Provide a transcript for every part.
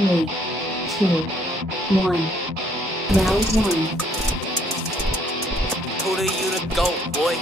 Three, two, one. Round one. Who do you to go, boy?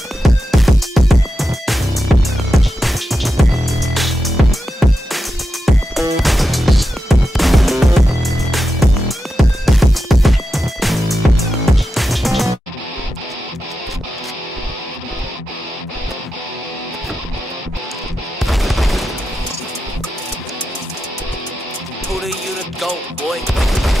go, boy.